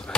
I.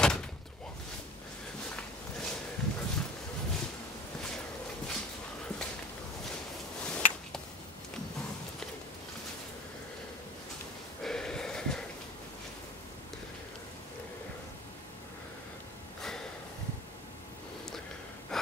I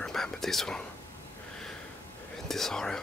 remember this one in this area.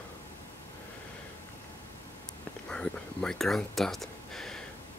My, my granddad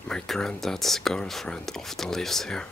my granddad's girlfriend often lives here.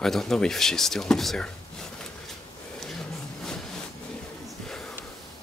I don't know if she still lives here.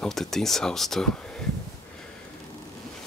Oh, Out at Dean's house too.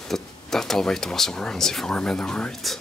That that elevator was orange if I remember right.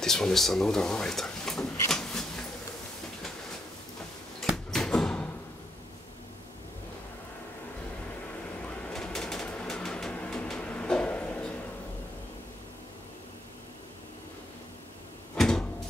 This one is another elevator.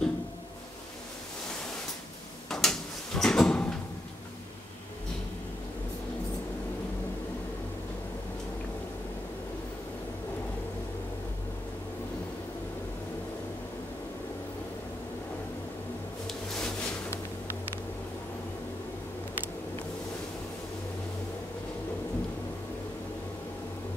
You